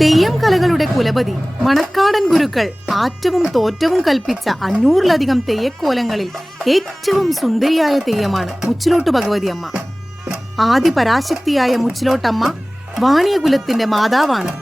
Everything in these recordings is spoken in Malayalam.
തെയ്യം കലകളുടെ കുലപതി മണക്കാടൻ ഗുരുക്കൾ ആറ്റവും തോറ്റവും കൽപ്പിച്ച അഞ്ഞൂറിലധികം തെയ്യക്കോലങ്ങളിൽ ഏറ്റവും സുന്ദരിയായ തെയ്യമാണ് മുച്ചിലോട്ട് ഭഗവതി അമ്മ. ആദി പരാശക്തിയായ മുച്ചിലോട്ടമ്മ വാണിയകുലത്തിന്റെ മാതാവാണ്.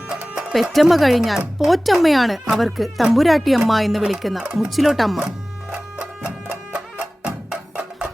പെറ്റമ്മ കഴിഞ്ഞാൽ പോറ്റമ്മയാണ് അവർക്ക് തമ്പുരാട്ടിയമ്മ എന്ന് വിളിക്കുന്ന മുച്ചിലോട്ടമ്മ.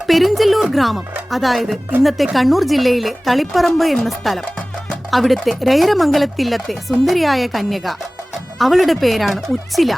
പെരുഞ്ചല്ലൂർ ഗ്രാമം അതായത് ഇന്നത്തെ കണ്ണൂർ ജില്ലയിലെ തളിപ്പറമ്പ് എന്ന സ്ഥലം. അവിടുത്തെ രയരമംഗലത്തില്ലത്തെ സുന്ദരിയായ കന്യക. അവളുടെ പേരാണ് ഉച്ചില.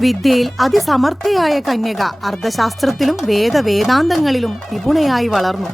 വിദ്യയിൽ അതിസമർത്ഥയായ കന്യക അർദ്ധശാസ്ത്രത്തിലും വേദവേദാന്തങ്ങളിലും നിപുണയായി വളർന്നു.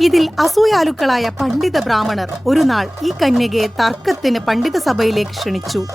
ഇതിൽ അസൂയാലുക്കളായ പണ്ഡിത ബ്രാഹ്മണർ ഒരു നാൾ ഈ കന്യകയെ തർക്കത്തിന് പണ്ഡിത സഭയിലേക്ക് ക്ഷണിച്ചു.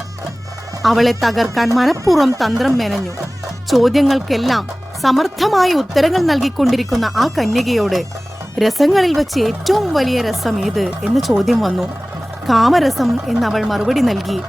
അവളെ തകർക്കാൻ മനഃപൂർവം തന്ത്രം മെനഞ്ഞു. ചോദ്യങ്ങൾക്കെല്ലാം സമർത്ഥമായ ഉത്തരങ്ങൾ നൽകിക്കൊണ്ടിരിക്കുന്ന ആ കന്യകയോട് രസങ്ങളിൽ വെച്ച് ഏറ്റവും വലിയ രസം ഏത് എന്ന ചോദ്യം വന്നു. കാമരസം എന്നവൾ മറുപടി നൽകി.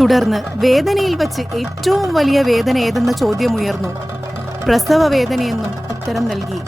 തുടർന്ന് വേദനയിൽ വെച്ച് ഏറ്റവും വലിയ വേദന ഏതെന്ന ചോദ്യം ഉയർന്നു. പ്രസവ വേദനയെന്നും ഉത്തരം നൽകി.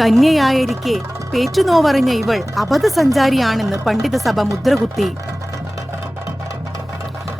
കന്യയായിരിക്കെ പേറ്റുനോവറിഞ്ഞ ഇവൾ അബദ്ധസഞ്ചാരിയാണെന്ന് പണ്ഡിതസഭ മുദ്രകുത്തി.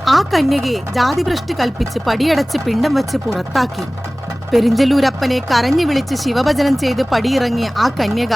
ആ കന്യകയെ ജാതിഭ്രഷ്ടി കൽപ്പിച്ച് പടിയടച്ച് പിണ്ടം വെച്ച് പുറത്താക്കി. പെരിഞ്ചല്ലൂരപ്പനെ കരഞ്ഞു വിളിച്ച് ശിവഭജനം ചെയ്ത് പടിയിറങ്ങിയ ആ കന്യക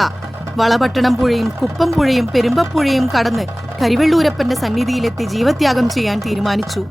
വളപട്ടണം പുഴയും കുപ്പം പുഴയും പെരുമ്പപ്പുഴയും കടന്ന് കരിവെള്ളൂരപ്പന്റെ സന്നിധിയിലെത്തി ജീവത്യാഗം ചെയ്യാൻ തീരുമാനിച്ചു.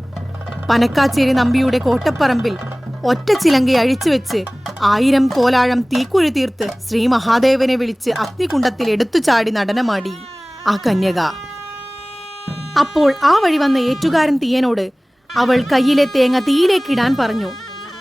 പനക്കാച്ചേരി നമ്പിയുടെ കോട്ടപ്പറമ്പിൽ ഒറ്റ ചിലങ്കയെ അഴിച്ചുവെച്ച് ആയിരം കോലാഴം തീക്കുഴി തീർത്ത് ശ്രീ മഹാദേവനെ വിളിച്ച് അഗ്നികുണ്ടത്തിൽ എടുത്തു ചാടി നടനമാടി ആ കന്യക. അപ്പോൾ ആ വഴി വന്ന ഏറ്റുകാരൻ തീയനോട് അവൾ കയ്യിലെ തേങ്ങ തീയിലേക്കിടാൻ പറഞ്ഞു.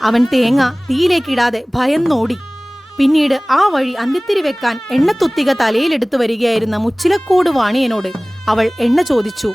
അവൻ തേങ്ങ തീയിലേക്കിടാതെ ഭയന്നോടി. പിന്നീട് ആ വഴി അന്ത്യത്തിരി വെക്കാൻ എണ്ണത്തുത്തിക തലയിലെടുത്തു വരികയായിരുന്ന മുച്ചിലക്കോട് വാണിയനോട് അവൾ എണ്ണ ചോദിച്ചു.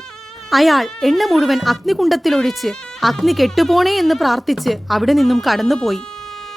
അയാൾ എണ്ണ മുഴുവൻ അഗ്നികുണ്ടത്തിലൊഴിച്ച് അഗ്നി കെട്ടുപോണേ എന്ന് പ്രാർത്ഥിച്ച് അവിടെ നിന്നും കടന്നുപോയി.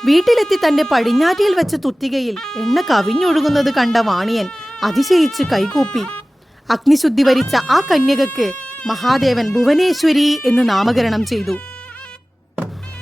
വീട്ടിലെത്തി തന്റെ പടിഞ്ഞാറ്റിയിൽ വെച്ച തുത്തികയിൽ എണ്ണ കവിഞ്ഞൊഴുകുന്നത് കണ്ട വാണിയൻ അതിശയിച്ച് കൈകൂപ്പി. അഗ്നിശുദ്ധി വരിച്ച ആ കന്യകക്ക് മഹാദേവൻ ഭുവനേശ്വരി എന്ന് നാമകരണം ചെയ്തു.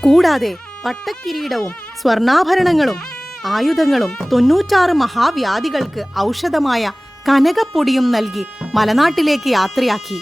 കൂടാതെ പട്ടക്കിരീടവും സ്വർണാഭരണങ്ങളും ആയുധങ്ങളും തൊണ്ണൂറ്റാറ് മഹാവ്യാധികൾക്ക് ഔഷധമായ കനകപ്പൊടിയും നൽകി മലനാട്ടിലേക്ക് യാത്രയാക്കി.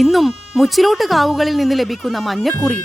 ഇന്നും മുച്ചിലോട്ട് കാവുകളിൽ നിന്ന് ലഭിക്കുന്ന മഞ്ഞക്കുറി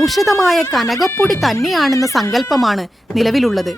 ഔഷധമായ കനകപ്പൊടി തന്നെയാണെന്ന സങ്കല്പമാണ് നിലവിലുള്ളത്.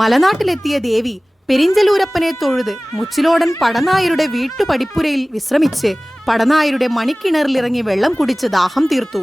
മലനാട്ടിലെത്തിയ ദേവി പെരിഞ്ചലൂരപ്പനെ തൊഴുത് മുച്ചിലോടൻ പടനായരുടെ വീട്ടുപടിപ്പുരയിൽ വിശ്രമിച്ച് പടനായരുടെ മണിക്കിണറിലിറങ്ങി വെള്ളം കുടിച്ച് ദാഹം തീർത്തു.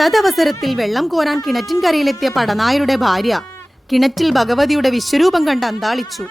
തദവസരത്തിൽ വെള്ളം കോരാൻ കിണറ്റിൻകരയിലെത്തിയ പടനായരുടെ ഭാര്യ കിണറ്റിൽ ഭഗവതിയുടെ വിശ്വരൂപം കണ്ട് അന്താളിച്ചു.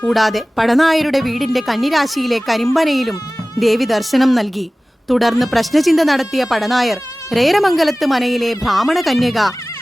കൂടാതെ പടനായരുടെ വീടിന്റെ കന്നിരാശിയിലെ കരിമ്പനയിലും ദേവി ദർശനം നൽകി. തുടർന്ന് പ്രശ്നചിന്ത നടത്തിയ പടനായർ രേരമംഗലത്ത് മനയിലെ ബ്രാഹ്മണ കന്യക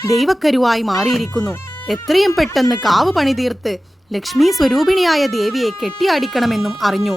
ദൈവക്കരുവായി മാറിയിരിക്കുന്നു. എത്രയും പെട്ടെന്ന് കാവ് പണിതീർത്ത് ലക്ഷ്മി സ്വരൂപിണിയായ ദേവിയെ കെട്ടിയാടിക്കണമെന്നും അറിഞ്ഞു.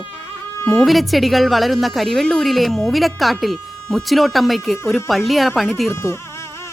മൂവിലച്ചെടികൾ വളരുന്ന കരിവെള്ളൂരിലെ മൂവിലക്കാട്ടിൽ മുച്ചിലോട്ടമ്മയ്ക്ക് ഒരു പള്ളിയറ പണിതീർത്തു.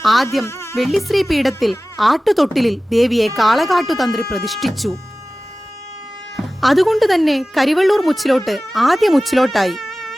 ആദ്യം വെള്ളിശ്രീ പീഠത്തിൽ ആട്ടുതൊട്ടിലിൽ ദേവിയെ കാളകാട്ടു തന്ത്രി പ്രതിഷ്ഠിച്ചു. അതുകൊണ്ട് തന്നെ കരിവെള്ളൂർ മുച്ചിലോട്ട് ആദ്യ മുച്ചിലോട്ടായി.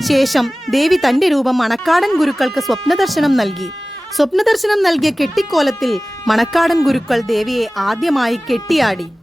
ശേഷം ദേവി തന്റെ രൂപം മണക്കാടൻ ഗുരുക്കൾക്ക് സ്വപ്നദർശനം നൽകി. സ്വപ്നദർശനം നൽകിയ കെട്ടിക്കോലത്തിൽ മണക്കാടൻ ഗുരുക്കൾ ദേവിയെ ആദ്യമായി കെട്ടിയാടി.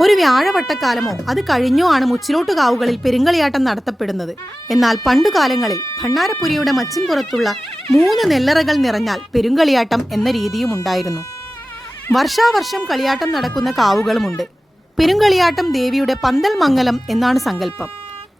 ഒരു വ്യാഴവട്ടക്കാലമോ അത് കഴിഞ്ഞോ ആണ് മുച്ചിലോട്ടുകാവുകളിൽ പെരുങ്കളിയാട്ടം നടത്തപ്പെടുന്നത്. എന്നാൽ പണ്ടുകാലങ്ങളിൽ ഭണ്ണാരപ്പുരിയുടെ മച്ചിൻപുറത്തുള്ള മൂന്ന് നെല്ലറകൾ നിറഞ്ഞാൽ പെരുങ്കളിയാട്ടം എന്ന രീതിയും ഉണ്ടായിരുന്നു. വർഷാവർഷം കളിയാട്ടം നടക്കുന്ന കാവുകളുമുണ്ട്. പെരുങ്കളിയാട്ടം ദേവിയുടെ പന്തൽ മംഗലം എന്നാണ് സങ്കല്പം.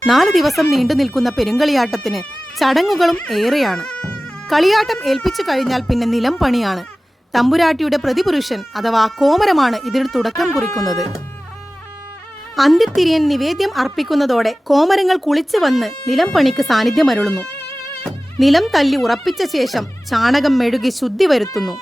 നാല് ദിവസം നീണ്ടു നിൽക്കുന്ന പെരുങ്കളിയാട്ടത്തിന് ചടങ്ങുകളും ഏറെയാണ്. കളിയാട്ടം ഏൽപ്പിച്ചു കഴിഞ്ഞാൽ പിന്നെ നിലം പണിയാണ്. തമ്പുരാട്ടിയുടെ പ്രതിപുരുഷൻ അഥവാ കോമരമാണ് ഇതിന് തുടക്കം കുറിക്കുന്നത്. അന്ത്യത്തിരിയൻ നിവേദ്യം അർപ്പിക്കുന്നതോടെ കോമരങ്ങൾ കുളിച്ചു വന്ന് നിലം പണിക്ക് സാന്നിധ്യമരുളുന്നു. നിലം തല്ലി ഉറപ്പിച്ച ശേഷം ചാണകം മെഴുകി ശുദ്ധി വരുത്തുന്നു.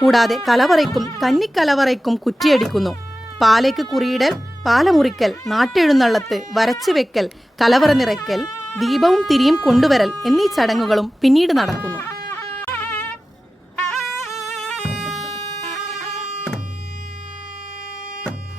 കൂടാതെ കലവറയ്ക്കും കന്നിക്കലവറയ്ക്കും കുറ്റിയടിക്കുന്നു. പാലേക്ക് കുറിയിടൽ പാലമുറിക്കൽ നാട്ടെഴുന്നള്ളത്ത് വരച്ചു വെക്കൽ കലവറ നിറയ്ക്കൽ ദീപവും തിരിയും കൊണ്ടുവരൽ എന്നീ ചടങ്ങുകളും പിന്നീട് നടക്കുന്നു.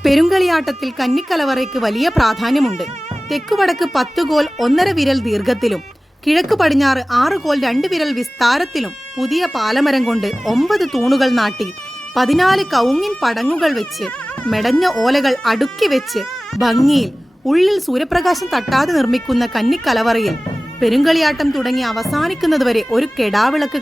പെരുങ്കളിയാട്ടത്തിൽ കന്നിക്കലവറയ്ക്ക് വലിയ പ്രാധാന്യമുണ്ട്. തെക്കുവടക്ക് പത്ത് കോൽ ഒന്നര വിരൽ ദീർഘത്തിലും കിഴക്ക് പടിഞ്ഞാറ് ആറ് കോൽ രണ്ട് വിരൽ വിസ്താരത്തിലും പുതിയ പാലമരം കൊണ്ട് ഒമ്പത് തൂണുകൾ നാട്ടി പതിനാല് കൗങ്ങിൻ പടങ്ങുകൾ വെച്ച് മെടഞ്ഞ ഓലകൾ അടുക്കി വെച്ച് ഭംഗിയിൽ ഉള്ളിൽ സൂര്യപ്രകാശം തട്ടാതെ നിർമ്മിക്കുന്ന കന്നിക്കലവറയിൽ പെരുങ്കളിയാട്ടം തുടങ്ങി അവസാനിക്കുന്നതുവരെ ഒരു കെടാവിളക്ക്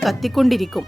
കത്തിക്കൊണ്ടിരിക്കും.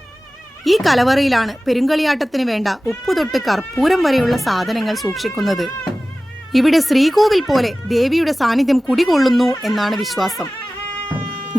ഈ കലവറയിലാണ് പെരുങ്കളിയാട്ടത്തിന് വേണ്ട ഉപ്പു തൊട്ട് കർപ്പൂരം വരെയുള്ള സാധനങ്ങൾ സൂക്ഷിക്കുന്നത്. ഇവിടെ ശ്രീകോവിൽ പോലെ ദേവിയുടെ സാന്നിധ്യം കുടികൊള്ളുന്നു എന്നാണ് വിശ്വാസം.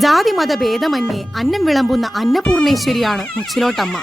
ജാതി മത ഭേദമന്യേ അന്നം വിളമ്പുന്ന അന്നപൂർണേശ്വരിയാണ് മുച്ചിലോട്ടമ്മ.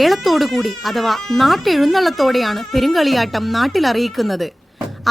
ഏളത്തോടുകൂടി അഥവാ നാട്ടെഴുന്നള്ളത്തോടെയാണ് പെരുങ്കളിയാട്ടം നാട്ടിലറിയിക്കുന്നത്.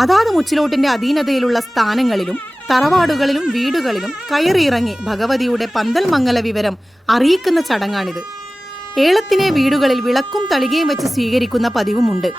അതാത് മുച്ചിലോട്ടിന്റെ അധീനതയിലുള്ള സ്ഥാനങ്ങളിലും തറവാടുകളിലും വീടുകളിലും കയറിയിറങ്ങി ഭഗവതിയുടെ പന്തൽ മംഗല വിവരം അറിയിക്കുന്ന ചടങ്ങാണിത്. ഏളത്തിനെ വീടുകളിൽ വിളക്കും തളികയും വെച്ച് സ്വീകരിക്കുന്ന പതിവുമുണ്ട്.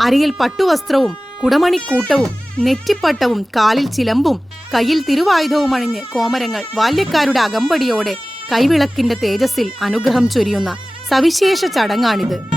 അരിയിൽ പട്ടുവസ്ത്രവും കുടമണിക്കൂട്ടവും നെറ്റിപ്പട്ടവും കാലിൽ ചിലമ്പും കയ്യിൽ തിരുവായുധവും അണിഞ്ഞ് കോമരങ്ങൾ ബാല്യക്കാരുടെ അകമ്പടിയോടെ കൈവിളക്കിന്റെ തേജസ്സിൽ അനുഗ്രഹം ചൊരിയുന്ന സവിശേഷ ചടങ്ങാണിത്.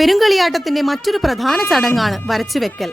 പെരുങ്കളിയാട്ടത്തിന്റെ മറ്റൊരു പ്രധാന ചടങ്ങാണ് വരച്ചുവെക്കൽ.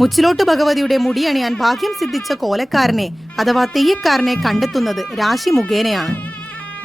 മുച്ചിലോട്ട് ഭഗവതിയുടെ മുടിയണിയാൻ ഭാഗ്യം സിദ്ധിച്ച കോലക്കാരനെ അഥവാ തെയ്യക്കാരനെ കണ്ടെത്തുന്നത് രാശി മുഖേനയാണ്.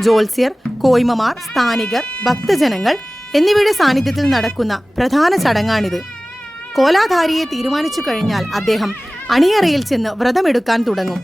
ജോത്സ്യർ കോയ്മമാർ സ്ഥാനികർ ഭക്തജനങ്ങൾ എന്നിവയുടെ സാന്നിധ്യത്തിൽ നടക്കുന്ന പ്രധാന ചടങ്ങാണിത്. കോലാധാരിയെ തീരുമാനിച്ചു കഴിഞ്ഞാൽ അദ്ദേഹം അണിയറയിൽ ചെന്ന് വ്രതമെടുക്കാൻ തുടങ്ങും.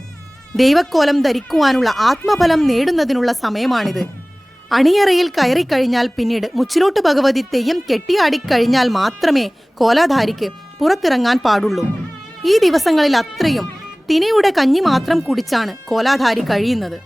ദൈവക്കോലം ധരിക്കുവാനുള്ള ആത്മഫലം നേടുന്നതിനുള്ള സമയമാണിത്. അണിയറയിൽ കയറിക്കഴിഞ്ഞാൽ പിന്നീട് മുച്ചിലോട്ട് ഭഗവതി തെയ്യം കെട്ടിയാടിക്കഴിഞ്ഞാൽ മാത്രമേ കോലാധാരിക്ക് പുറത്തിറങ്ങാൻ പാടുള്ളൂ. ഈ ദിവസങ്ങളിൽ അത്രയും തിനയുടെ കഞ്ഞി മാത്രം കുടിച്ചാണ് കോലാധാരി കഴിയുന്നത്.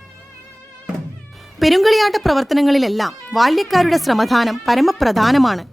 പെരുങ്കളിയാട്ട പ്രവർത്തനങ്ങളിലെല്ലാം ബാല്യക്കാരുടെ ശ്രമദാനം പരമപ്രധാനമാണ്.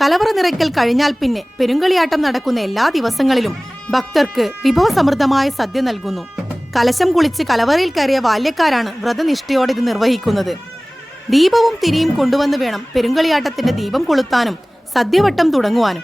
കലവറ നിറയ്ക്കൽ കഴിഞ്ഞാൽ പിന്നെ പെരുങ്കളിയാട്ടം നടക്കുന്ന എല്ലാ ദിവസങ്ങളിലും ഭക്തർക്ക് വിഭവസമൃദ്ധമായ സദ്യ നൽകുന്നു. കലശം കുളിച്ച് കലവറയിൽ കയറിയ ബാല്യക്കാരാണ് വ്രതനിഷ്ഠയോടെ ഇത് നിർവഹിക്കുന്നത്. ദീപവും തിരിയും കൊണ്ടുവന്ന് വേണം പെരുങ്കളിയാട്ടത്തിന്റെ ദീപം കൊളുത്താനും സദ്യവട്ടം തുടങ്ങുവാനും.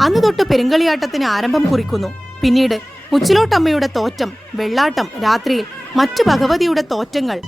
അന്ന് തൊട്ട് പെരുങ്കളിയാട്ടത്തിന് ആരംഭം കുറിക്കുന്നു. പിന്നീട് മുച്ചിലോട്ടമ്മയുടെ തോറ്റം വെള്ളാട്ടം രാത്രിയിൽ മറ്റു ഭഗവതിയുടെ തോറ്റങ്ങൾ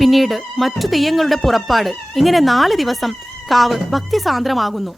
പിന്നീട് മറ്റു തെയ്യങ്ങളുടെ പുറപ്പാട് ഇങ്ങനെ നാല് ദിവസം കാവ് ഭക്തിസാന്ദ്രമാകുന്നു.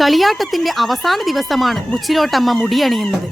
കളിയാട്ടത്തിന്റെ അവസാന ദിവസമാണ് മുച്ചിലോട്ടമ്മ മുടിയണിയുന്നത്.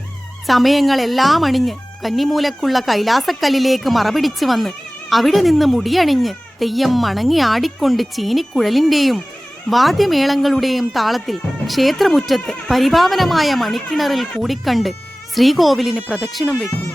സമയങ്ങളെല്ലാം അണിഞ്ഞ് കന്നിമൂലക്കുള്ള കൈലാസക്കല്ലിലേക്ക് മറപിടിച്ചു വന്ന് അവിടെ നിന്ന് മുടിയണിഞ്ഞ് തെയ്യം മണങ്ങി ആടിക്കൊണ്ട് ചീനിക്കുഴലിന്റെയും വാദ്യമേളങ്ങളുടെയും താളത്തിൽ ക്ഷേത്രമുറ്റത്ത് പരിപാവനമായ മണിക്കിണറിൽ കൂടിക്കണ്ട് ശ്രീകോവിലിന് പ്രദക്ഷിണം വെക്കുന്നു.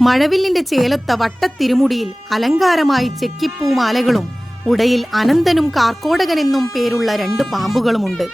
മഴവില്ലിന്റെ ചേലത്ത വട്ടത്തിരുമുടിയിൽ അലങ്കാരമായി ചെക്കിപ്പൂമാലകളും ഉടയിൽ അനന്തനും കാർക്കോടകനെന്നും പേരുള്ള രണ്ട് പാമ്പുകളുമുണ്ട്.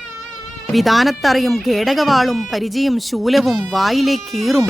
വിധാനത്തറയും ഘേടകവാളും പരിചയും ശൂലവും വായിലെ കീറും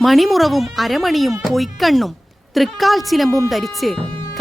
മണിമുറവും അരമണിയും പൊയ്ക്കണ്ണും തൃക്കാൽ ചിലമ്പും ധരിച്ച്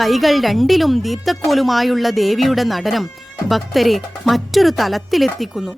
കൈകൾ രണ്ടിലും ദീപ്തക്കോലുമായുള്ള ദേവിയുടെ നടനം ഭക്തരെ മറ്റൊരു തലത്തിലെത്തിക്കുന്നു.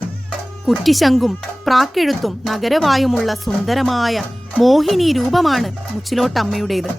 കുറ്റിശങ്കും പ്രാക്കെഴുത്തും നഗരവായുമുള്ള സുന്ദരമായ മോഹിനി രൂപമാണ് മുച്ചിലോട്ടമ്മയുടേത്.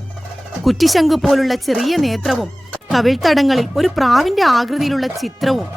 കുറ്റിശങ്ക് പോലുള്ള ചെറിയ നേത്രവും കവിൾത്തടങ്ങളിൽ ഒരു പ്രാവിന്റെ ആകൃതിയിലുള്ള ചിത്രവും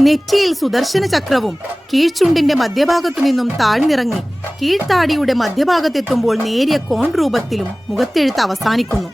നെറ്റിയിൽ സുദർശന ചക്രവും കീഴ്ചുണ്ടിന്റെ മധ്യഭാഗത്തു നിന്നും താഴ്ന്നിറങ്ങി കീഴ്ത്താടിയുടെ മധ്യഭാഗത്തെത്തുമ്പോൾ നേരിയ കോൺ രൂപത്തിലും മുഖത്തെഴുത്ത് അവസാനിക്കുന്നു.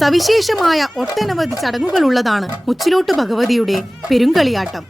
സവിശേഷമായ ഒട്ടനവധി ചടങ്ങുകളുള്ളതാണ് മുച്ചിലോട്ട് ഭഗവതിയുടെ പെരുങ്കളിയാട്ടം.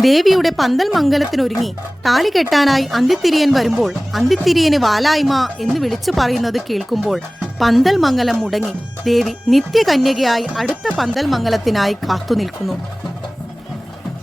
ദേവിയുടെ പന്തൽ മംഗലത്തിനൊരുങ്ങി താലി കെട്ടാനായി അന്തിത്തിരിയൻ വരുമ്പോൾ അന്തിത്തിരിയന് വാലായ്മ എന്ന് വിളിച്ചു പറയുന്നത് കേൾക്കുമ്പോൾ പന്തൽ മംഗലം മുടങ്ങി ദേവി നിത്യകന്യകയായി അടുത്ത പന്തൽ മംഗലത്തിനായി കാത്തുനിൽക്കുന്നു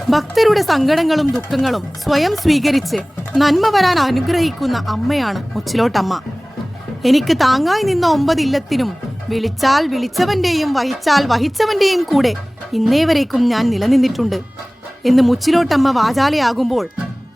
ഭക്തരുടെ സങ്കടങ്ങളും ദുഃഖങ്ങളും സ്വയം സ്വീകരിച്ച് നന്മ വരാൻ അനുഗ്രഹിക്കുന്ന അമ്മയാണ് മുച്ചിലോട്ടമ്മ. എനിക്ക് താങ്ങായി നിന്ന ഒമ്പതില്ലത്തിനും വിളിച്ചാൽ വിളിച്ചവന്റെയും വഹിച്ചാൽ വഹിച്ചവന്റെയും കൂടെ ഇന്നേവരേക്കും ഞാൻ നിലനിന്നിട്ടുണ്ട്. എന്ന് മുച്ചിലോട്ടമ്മ വാചാലയാകുമ്പോൾ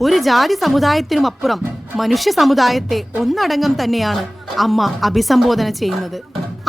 ഒരു ജാതി സമുദായത്തിനും അപ്പുറം മനുഷ്യ സമുദായത്തെ ഒന്നടങ്കം തന്നെയാണ് അമ്മ അഭിസംബോധന ചെയ്യുന്നത്.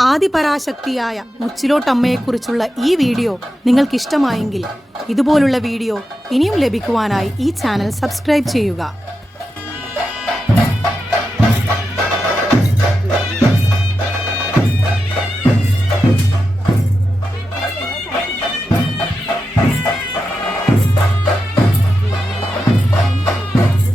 ആദിപരാശക്തിയായ മുച്ചിലോട്ടമ്മയെക്കുറിച്ചുള്ള ഈ വീഡിയോ നിങ്ങൾക്കിഷ്ടമായെങ്കിൽ ഇതുപോലുള്ള വീഡിയോ ഇനിയും ലഭിക്കുവാനായി ഈ ചാനൽ സബ്സ്ക്രൈബ് ചെയ്യുക.